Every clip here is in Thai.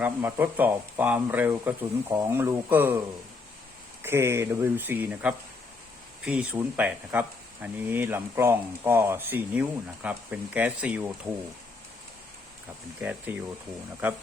ครับมาทดสอบความเร็วกระสุนของลูเกอร์ KWC นะครับ P08 นะครับ อันนี้ลำกล้องก็ 4 นิ้วนะครับ เป็นแก๊ส CO2 ครับเป็นแก๊ส CO2 นะครับ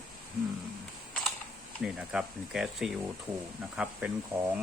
นี่นะครับเป็นแก๊ส CO2 นะครับ เป็นของ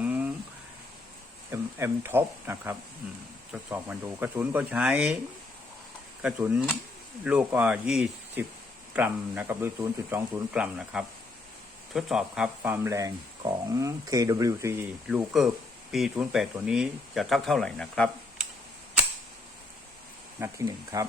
M M Top นะครับทดสอบมันดูกระสุนก็ใช้ กระสุนลูกก็20 กรัมนะครับหรือ 0.20 กรัมนะครับ ทดสอบครับความแรงของ KWC Luger P08 ตัวนี้จะทักเท่าไหร่นะครับ นัดที่หนึ่งครับ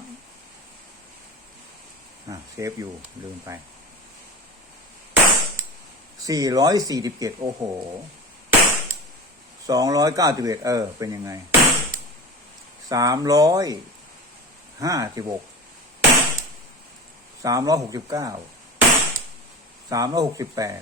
อ่าเซฟอยู่ลืมไป 447 โอ้โห 291 เออ เป็นยังไง 356 369สามร้อยหกสิบแปด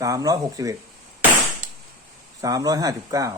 สามร้อยหกสิบเอ็ดสามร้อยห้าสิบเก้า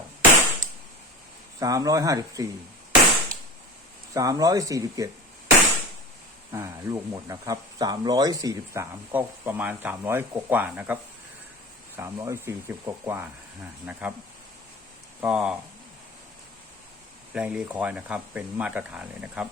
สามร้อยห้าสิบสี่สามร้อยสี่สิบเจ็ดอ่าลูกหมดนะครับสามร้อยสี่สิบสามก็ประมาณสามร้อยกว่าๆนะครับสามร้อยสี่สิบกว่าๆอ่านะครับ ก็แรงรีคอยล์นะครับ เป็นมาตรฐานเลยนะครับ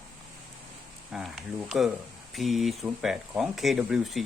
ลูเกอร์ P08 ของ KWC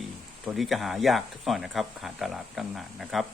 ตัวนี้จะหายากสักหน่อยนะครับ ขาดตลาดตั้งนานนะครับ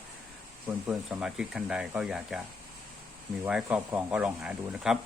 เพื่อนๆสมาชิกท่านใดก็อยากจะมีไว้ครอบครองก็ลองหาดูนะครับ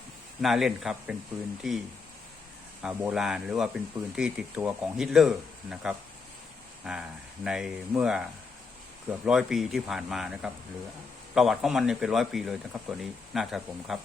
น่าเล่นครับเป็นปืนที่โบราณ หรือว่าเป็นปืนที่ติดตัวของฮิตเลอร์นะครับในเมื่อเกือบร้อยปีที่ผ่านมานะครับ หรือประวัติของมันเนี่ยเป็นร้อยปีเลยนะครับ ตัวนี้น่าจะผมครับ